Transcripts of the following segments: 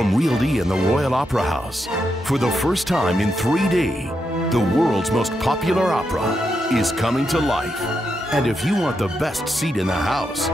Real D in the Royal Opera House. For the first time in 3D, the world's most popular opera is coming to life. And if you want the best seat in the house,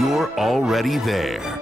you're already there.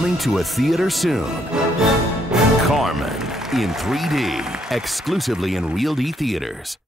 Coming to a theater soon. Carmen in 3D, exclusively in Real D theaters.